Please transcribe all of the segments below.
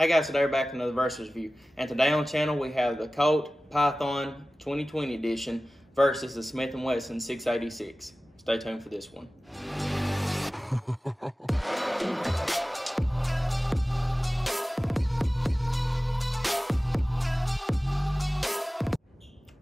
Hey guys, today we're back with another Versus review. And today on the channel we have the Colt Python 2020 edition versus the Smith & Wesson 686. Stay tuned for this one.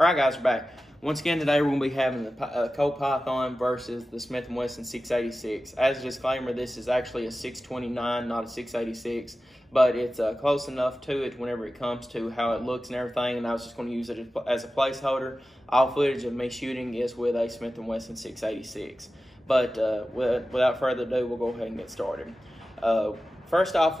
Alright guys, we're back. Once again, today we're going to be having the uh, Colt Python versus the Smith & Wesson 686. As a disclaimer, this is actually a 629, not a 686, but it's uh, close enough to it whenever it comes to how it looks and everything, and I was just going to use it as a placeholder. All footage of me shooting is with a Smith & Wesson 686. But uh, without further ado, we'll go ahead and get started. Uh, first off,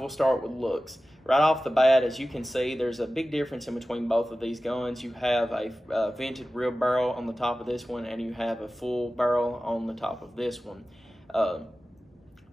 we'll start with looks right off the bat, as you can see, there's a big difference in between both of these guns. You have a uh, vented rear barrel on the top of this one, and you have a full barrel on the top of this one. Uh,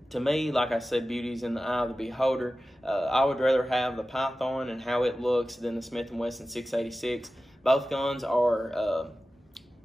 to me, like I said, beauty's in the eye of the beholder. Uh, I would rather have the Python and how it looks than the Smith & Wesson 686. Both guns are uh,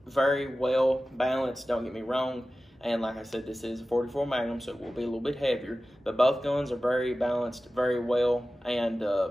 very well balanced, don't get me wrong. And like I said, this is a 44 Magnum, so it will be a little bit heavier. But both guns are very balanced, very well, and uh,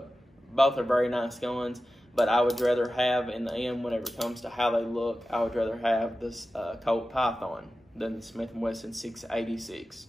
both are very nice guns. But I would rather have, in the end, whenever it comes to how they look, I would rather have this uh, Colt Python than the Smith & Wesson 686.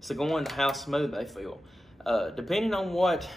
So going to how smooth they feel. Uh, depending on what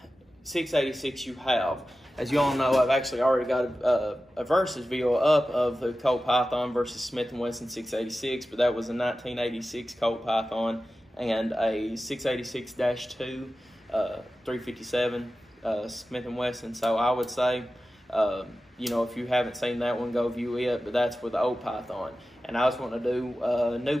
686 you have, as you all know, I've actually already got a, a, a versus video up of the Colt Python versus Smith & Wesson 686, but that was a 1986 Colt Python and a 686-2 uh, 357 uh, Smith & Wesson. So I would say, uh, you know, if you haven't seen that one, go view it, but that's with the old Python. And I was wanting to do uh, new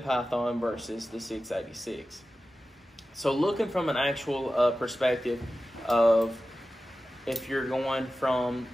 Python versus the 686. So looking from an actual uh, perspective of if you're going from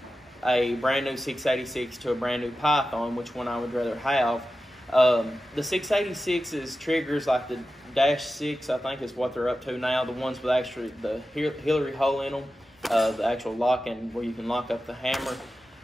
a brand new 686 to a brand new Python, which one I would rather have. Um, the 686's triggers, like the Dash 6, I think is what they're up to now. The ones with actually the Hillary hole in them, uh, the actual lock and where you can lock up the hammer.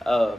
Uh,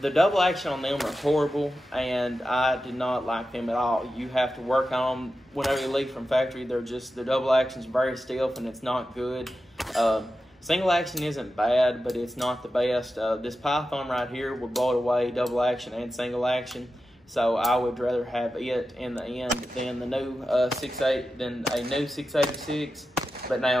the double action on them are horrible, and I did not like them at all. You have to work on them whenever you leave from factory. They're just the double action's very stiff, and it's not good. Uh, Single action isn't bad, but it's not the best. Uh, this Python right here would blow away, double action and single action. So I would rather have it in the end than the new uh, 68 than a new 686. But now,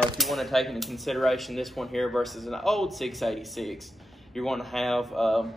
if you want to take into consideration this one here versus an old 686, you're going to have um,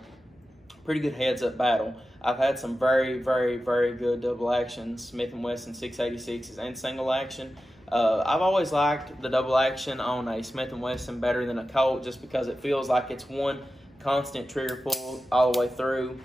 pretty good heads-up battle. I've had some very, very, very good double action Smith & Wesson 686s and single action. Uh, I've always liked the double action on a Smith & Wesson better than a Colt just because it feels like it's one constant trigger pull all the way through.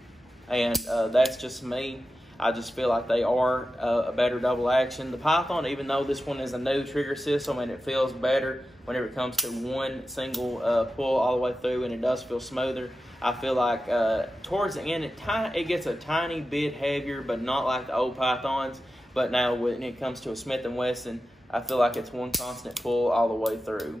And uh, that's just me. I just feel like they are uh, a better double action. The Python, even though this one is a new trigger system and it feels better whenever it comes to one single uh, pull all the way through and it does feel smoother, I feel like uh, towards the end it, it gets a tiny bit heavier, but not like the old Pythons. But now when it comes to a Smith & Wesson, I feel like it's one constant pull all the way through.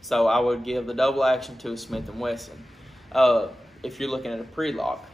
So I would give the double action to a Smith & Wesson uh, if you're looking at a pre-lock.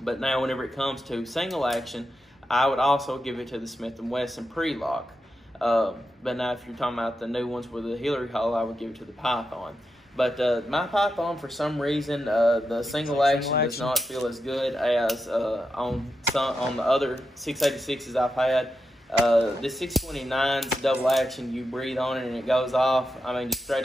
But now whenever it comes to single action, I would also give it to the Smith & Wesson pre-lock. Uh, but now if you're talking about the new ones with the Hillary hole, I would give it to the Python. But uh, my Python, for some reason, uh, the single action, single action, does not feel as good as uh, on some on the other 686s I've had. Uh, this 629's double action, you breathe on it and it goes off. I mean, just straight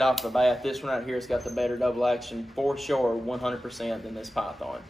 off the bat, this one right here has got the better double action for sure, 100% than this Python.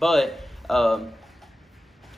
But, um,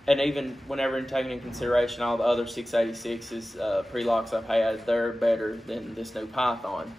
and even whenever in taking in consideration all the other 686s uh, pre-locks I've had, they're better than this new Python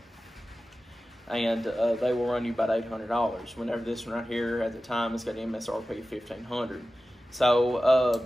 and uh, they will run you about eight hundred dollars. Whenever this one right here at the time has got MSRP fifteen hundred. So, uh,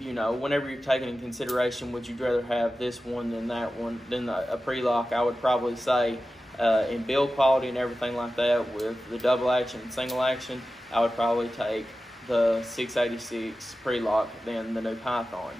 you know, whenever you're taking in consideration, would you rather have this one than that one than a pre-lock? I would probably say uh, in build quality and everything like that with the double action and single action, I would probably take the 686 pre-lock than the new Python.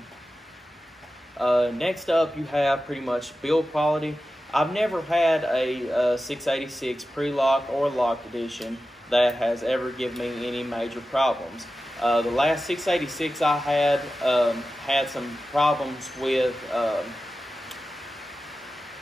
Uh, next up, you have pretty much build quality. I've never had a, a 686 pre-lock or locked edition that has ever given me any major problems. Uh, the last 686 I had um, had some problems with um,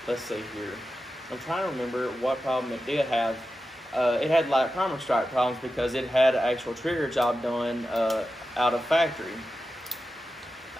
let's see here. I'm trying to remember what problem it did have. Uh, it had like primer strike problems because it had an actual trigger job done uh, out of factory.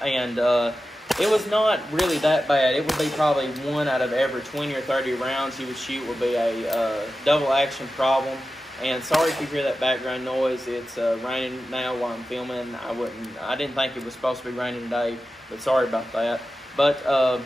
And uh, it was not really that bad. It would be probably one out of every 20 or 30 rounds he would shoot would be a uh, double action problem. And sorry if you hear that background noise. It's uh, raining now while I'm filming. I wouldn't. I didn't think it was supposed to be raining today, but sorry about that. But uh,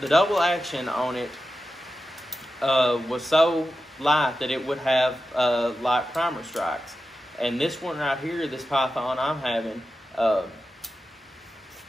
the double action on it uh, was so light that it would have uh, light primer strikes. And this one right here, this Python I'm having,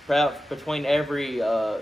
uh, between every uh,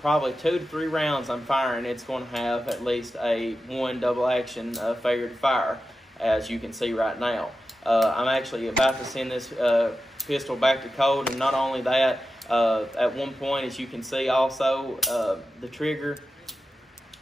probably two to three rounds I'm firing, it's going to have at least a one double action uh, failure to fire, as you can see right now. Uh, I'm actually about to send this uh, pistol back to Colt, and not only that, uh, at one point, as you can see, also uh, the trigger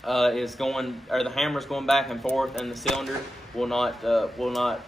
uh, is going, or the hammer is going back and forth, and the cylinder will not will not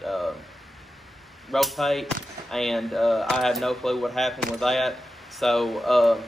rotate, and I have no clue what happened with that. So uh,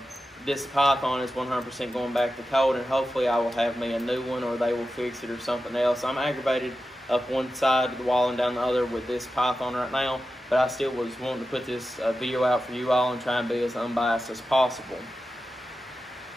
this Python is 100% going back to Colt, and hopefully I will have me a new one, or they will fix it, or something else. I'm aggravated up one side of the wall and down the other with this Python right now, but I still was wanting to put this uh, video out for you all and try and be as unbiased as possible.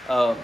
Um,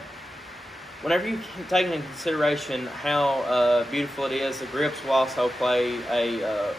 whenever you take into consideration how uh, beautiful it is, the grips will also play a uh,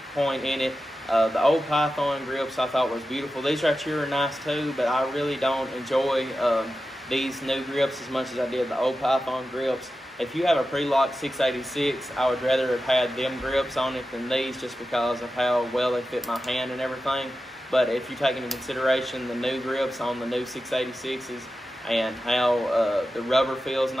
point in it. Uh, the old Python grips I thought was beautiful. These right here are nice too, but I really don't enjoy um, these new grips as much as I did the old Python grips. If you have a pre-lock 686, I would rather have had them grips on it than these just because of how well they fit my hand and everything. But if you take into consideration the new grips on the new 686s and how uh, the rubber feels and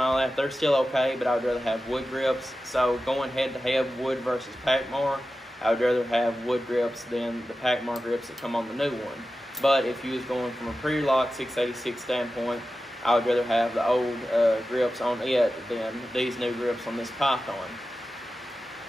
all that, they're still okay, but I would rather have wood grips. So going head to head wood versus Pachmayr, I would rather have wood grips than the Pachmayr grips that come on the new one. But if you was going from a pre-lock 686 standpoint, I would rather have the old uh, grips on it than these new grips on this Python.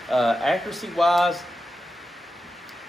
Uh, accuracy wise,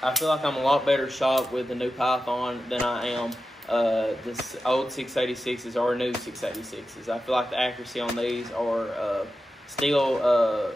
I feel like I'm a lot better shot with the new Python than I am uh, this old 686s or new 686s. I feel like the accuracy on these are uh, still uh,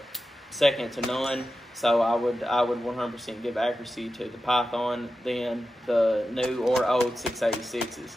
second to none. So I would I would 100% give accuracy to the Python than the new or old 686s.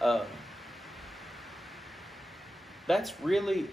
Um, that's really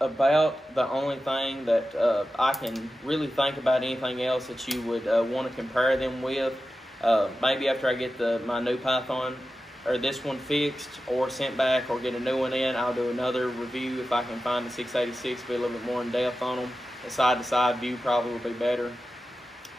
about the only thing that uh, I can really think about anything else that you would uh, want to compare them with. Uh, maybe after I get the my new Python or this one fixed or sent back or get a new one in, I'll do another review if I can find the 686, be a little bit more in depth on them side to side view probably would be better.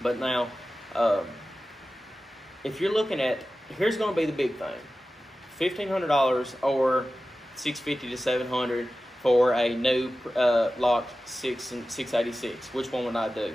But now, um, if you're looking at, here's going to be the big thing: fifteen hundred dollars or six fifty to seven hundred for a new uh, locked six and six eighty six. Which one would I do?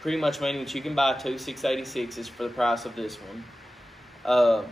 Pretty much meaning that you can buy two 686s for the price of this one. Uh,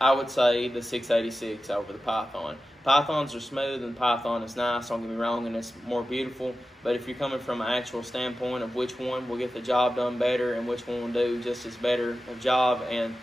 I would say the 686 over the Python. Pythons are smooth and Python is nice, don't get me wrong, and it's more beautiful. But if you're coming from an actual standpoint of which one will get the job done better and which one will do just as better a job and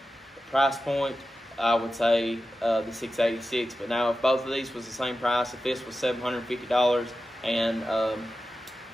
price point, I would say uh, the 686. But now, if both of these was the same price, if this was $750 and um,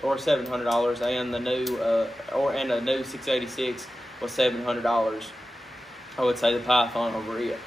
or $700 and the new uh, or and a new 686 was $700, I would say the Python over it.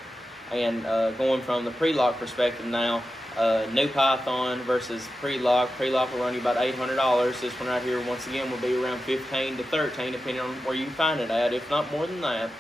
And uh, going from the pre-lock perspective now, uh, new Python versus pre-lock. Pre-lock will run you about $800. This one right here, once again, will be around 15 to 13 depending on where you find it at, if not more than that.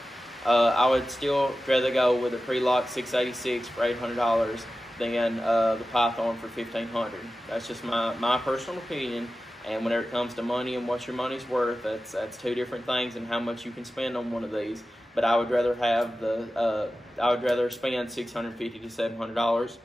Uh, I would still rather go with a pre-lock 686 for $800 than uh, the Python for 1500 That's just my, my personal opinion. And whenever it comes to money and what your money's worth, that's that's two different things and how much you can spend on one of these. But I would rather have the uh, I would rather spend six hundred fifty to seven hundred dollars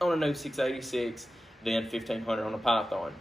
on a new six eighty six than fifteen hundred on a Python.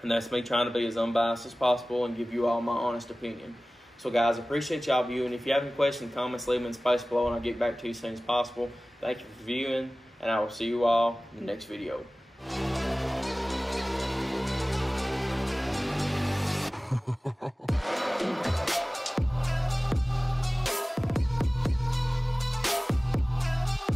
And that's me trying to be as unbiased as possible and give you all my honest opinion. So guys, appreciate y'all viewing. If you have any questions, comments, leave them in space below and I'll get back to you as soon as possible. Thank you for viewing and I will see you all in the next video.